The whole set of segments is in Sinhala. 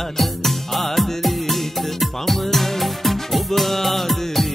අද ආදරීත පමණයි. ඔබ ආදරී.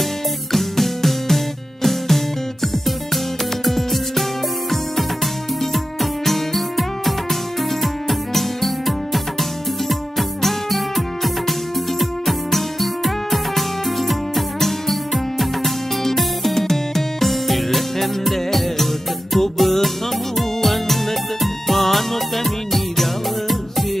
හමුවන්නට මානො පැමිණි දවසේ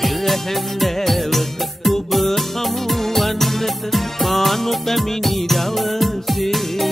පෙරහැන්දෑවට ඔබ හමුවන්නට මානො පැමිණි දවසේ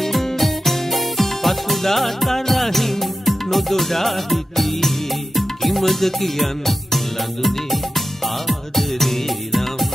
පසුදා තරහින් නොදොඩා හිටියේ. කිමද කියන්න ලඳුනේ ආදරේ නම්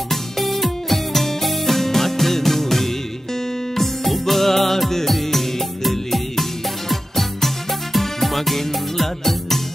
මගෙන් ලද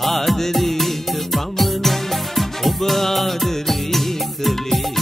ආදරේට පමණයි. ඔබ ආදරේ කළේ.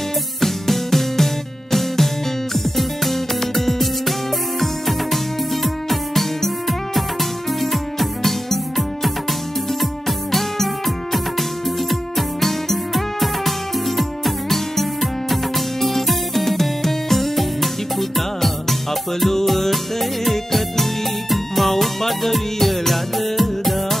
අපලුවට එකතුවී මව් පදවිය ලදදා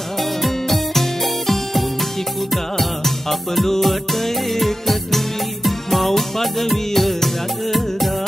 පුංචි පුතා අපලුවට එකතුවී මව් පදවිය රදදා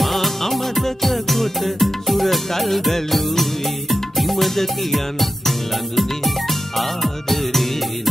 මා අමතක කොට සුරතල් බැලූවේ කිමද කියන් ලඳුනේ ආදරේ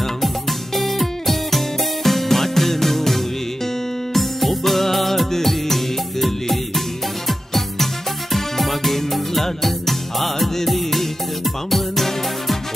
මගෙන් ලද ආදරේට පමණ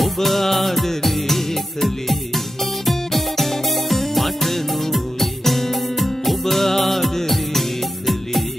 ඔබ ආදරේ කළේ මට නොවේ ඔබ ආදරේ කළේ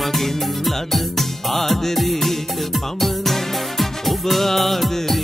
මගෙන් ලද ආදරේට පමණ ඔබ ආදරේ